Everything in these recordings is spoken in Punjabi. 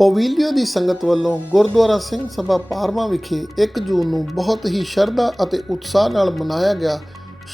ਪੋਵੀਲੀਓ ਦੀ ਸੰਗਤ ਵੱਲੋਂ ਗੁਰਦੁਆਰਾ ਸਿੰਘ ਸਭਾ ਪਾਰਮਾ ਵਿਖੇ 1 ਜੂਨ ਨੂੰ ਬਹੁਤ ਹੀ ਸ਼ਰਧਾ ਅਤੇ ਉਤਸ਼ਾਹ ਨਾਲ ਮਨਾਇਆ ਗਿਆ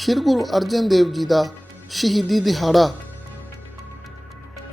ਸ੍ਰੀ ਗੁਰੂ ਅਰਜਨ ਦੇਵ ਜੀ ਦਾ ਸ਼ਹੀਦੀ ਦਿਹਾੜਾ।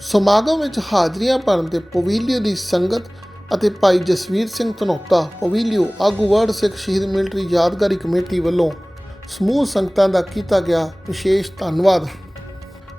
ਸਮਾਗਮ ਵਿੱਚ ਹਾਜ਼ਰੀਆਂ ਭਰਨ ਤੇ ਪੋਵੀਲੀਓ ਦੀ ਸੰਗਤ ਅਤੇ ਭਾਈ ਜਸਵੀਰ ਸਿੰਘ ਧਨੋਤਾ, ਪੋਵੀਲੀਓ ਆਗੂ ਵਰਡ ਸਿੱਖ ਸ਼ਹੀਦ ਮਿਲਟਰੀ ਯਾਦਗਾਰੀ ਕਮੇਟੀ ਵੱਲੋਂ ਸਮੂਹ ਸੰਗਤਾਂ ਦਾ ਕੀਤਾ ਗਿਆ ਵਿਸ਼ੇਸ਼ ਧੰਨਵਾਦ।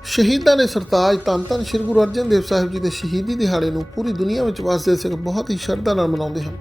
ਸ਼ਹੀਦਾਂ ਨੇ ਸਰਤਾਜ ਧੰਨ ਧੰਨ ਸ੍ਰੀ ਗੁਰੂ ਅਰਜਨ ਦੇਵ ਸਾਹਿਬ ਜੀ ਦੇ ਸ਼ਹੀਦੀ ਦਿਹਾੜੇ ਨੂੰ ਪੂਰੀ ਦੁਨੀਆ ਵਿੱਚ ਵਸਦੇ ਸਿੱਖ ਬਹੁਤ ਹੀ ਸ਼ਰਧਾ ਨਾਲ ਮਨਾਉਂਦੇ ਹਨ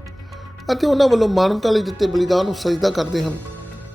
ਅਤੇ ਉਹਨਾਂ ਵੱਲੋਂ ਮਾਨਵਤਾ ਲਈ ਦਿੱਤੇ ਬਲੀਦਾਨ ਨੂੰ ਸਜਦਾ ਕਰਦੇ ਹਨ।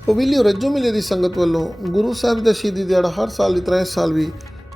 ਪਵੀਲੀਓ ਰੱਜੋ ਮਿਲੇ ਦੀ ਸੰਗਤ ਵੱਲੋਂ ਗੁਰੂ ਸਾਹਿਬ ਦਾ ਸ਼ਹੀਦੀ ਦਿਹਾੜਾ ਹਰ ਸਾਲ ਦੀ ਤਰ੍ਹਾਂ ਇਸ ਸਾਲ ਵੀ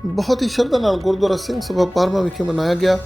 ਬਹੁਤ ਹੀ ਸ਼ਰਧਾ ਨਾਲ ਗੁਰਦੁਆਰਾ ਸਿੰਘ ਸਭਾ ਪਾਰਮਾ ਵਿਖੇ ਮਨਾਇਆ ਗਿਆ।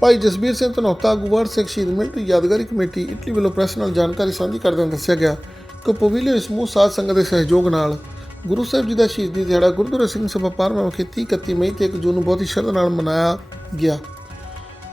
ਭਾਈ ਜਸਬੀਰ ਸਿੰਘ ਧਨੌਤਾ ਗੁਵਾਰ ਸਿੱਖ ਸ਼ਹੀਦ ਮਿਲਟਰੀ ਯਾਦਗਾਰੀ ਕਮੇਟੀ, ਇਟਲੀ ਵੱਲੋਂ ਪ੍ਰੈਸ ਨਾਲ ਜਾਣਕਾਰੀ ਸਾਂਝੀ ਕਰਦਿਆਂ ਦੱਸਿਆ ਗਿਆ ਕਿ ਪਵੀਲੀਓ ਸਮੂਹ ਸਾਧ ਸੰਗਤ ਦੇ ਸਹਿਯੋਗ ਨਾਲ ਗੁਰੂ ਸਾਹਿਬ ਜੀ ਦਾ ਸ਼ਹੀਦੀ ਦਿਹਾੜਾ ਗੁਰਦੁਆਰਾ ਸਿੰਘ ਸਭਾ ਪਾਰਮਾ ਵਿਖੇ 30 31 ਮਈ ਤੇ 1 ਜੂਨ ਨੂੰ ਬਹੁਤ ਹੀ ਸ਼ਰਧਾ ਨਾਲ ਮਨਾਇਆ ਗਿਆ।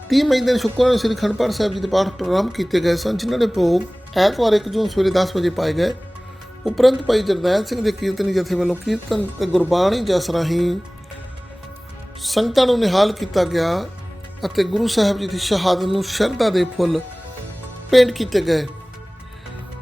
30 ਮਈ ਦਿਨ ਸ਼ੁੱਕਰਵਾਰ ਨੂੰ ਸ੍ਰੀ ਖੰਡ ਪਾਠ ਸਾਹਿਬ ਜੀ ਦੇ ਪਾਠ ਪ੍ਰਾਰੰਭ ਕੀਤੇ ਗਏ ਸਨ, ਜਿਨ੍ਹਾਂ ਦੇ ਭੋਗ ਐਤਵਾਰ 1 ਜੂਨ ਸਵੇਰੇ 10 ਵਜੇ ਪਾਏ ਗਏ। ਉਪਰੰਤ ਭਾਈ ਜਰਨੈਲ ਸਿੰਘ ਦੇ ਕੀਰਤਨੀ ਜਥੇ ਵੱਲੋਂ ਕੀਰਤਨ ਤੇ ਗੁਰਬਾਣੀ ਜਸ ਰਾਹੀਂ ਸੰਗਤਾਂ ਨੂੰ ਨਿਹਾਲ ਕੀਤਾ ਗਿਆ ਅਤੇ ਗੁਰੂ ਸਾਹਿਬ ਜੀ ਦੀ ਸ਼ਹਾਦਤ ਨੂੰ ਸ਼ਰਧਾ ਦੇ ਫੁੱਲ ਭੇਂਟ ਕੀਤੇ ਗਏ।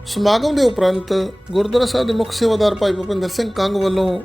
ਸਮਾਗਮ ਦੇ ਉਪਰੰਤ ਗੁਰਦੁਆਰਾ ਸਾਹਿਬ ਦੇ ਮੁੱਖ ਸੇਵਾਦਾਰ ਭਾਈ ਭੁਪਿੰਦਰ ਸਿੰਘ ਕੰਗ ਵੱਲੋਂ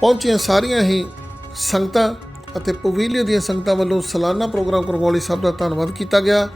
ਪਹੁੰਚੀਆਂ ਸਾਰੀਆਂ ਹੀ ਸੰਗਤਾਂ ਅਤੇ ਪਵੀਲੀਓ ਦੀਆਂ ਸੰਗਤਾਂ ਵੱਲੋਂ ਸਾਲਾਨਾ ਪ੍ਰੋਗਰਾਮ ਕਰਵਾਉਣ ਲਈ ਸਭ ਦਾ ਧੰਨਵਾਦ ਕੀਤਾ ਗਿਆ।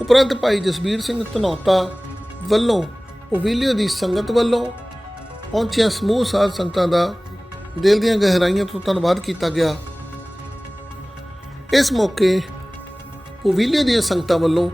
ਉਪਰੰਤ ਭਾਈ ਜਸਬੀਰ ਸਿੰਘ ਧਨੌਤਾ ਵੱਲੋਂ ਪਵੀਲੀਓ ਦੀ ਸੰਗਤ ਵੱਲੋਂ ਪਹੁੰਚੀਆਂ ਸਮੂਹ ਸਾਧ ਸੰਗਤਾਂ ਦਾ ਦਿਲ ਦੀਆਂ ਗਹਿਰਾਈਆਂ ਤੋਂ ਧੰਨਵਾਦ ਕੀਤਾ ਗਿਆ। ਇਸ ਮੌਕੇ ਪਵੀਲੀਓ ਦੀਆਂ ਸੰਗਤਾਂ ਵੱਲੋਂ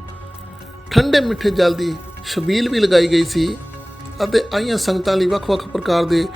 ਠੰਡੇ ਮਿੱਠੇ ਜਲ ਦੀ ਛਬੀਲ ਵੀ ਲਗਾਈ ਗਈ ਸੀ ਅਤੇ ਆਈਆਂ ਸੰਗਤਾਂ ਲਈ ਵੱਖ-ਵੱਖ ਪ੍ਰਕਾਰ ਦੇ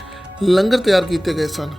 ਲੰਗਰ ਤਿਆਰ ਕੀਤੇ ਗਏ ਸਨ,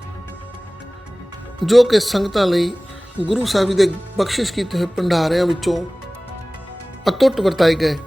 ਜੋ ਕਿ ਸੰਗਤਾਂ ਲਈ ਗੁਰੂ ਸਾਹਿਬ ਜੀ ਦੇ ਬਖਸ਼ਿਸ਼ ਕੀਤੇ ਹੋਏ ਭੰਡਾਰਿਆਂ ਵਿੱਚੋਂ ਅਤੁੱਟ ਵਰਤਾਏ ਗਏ।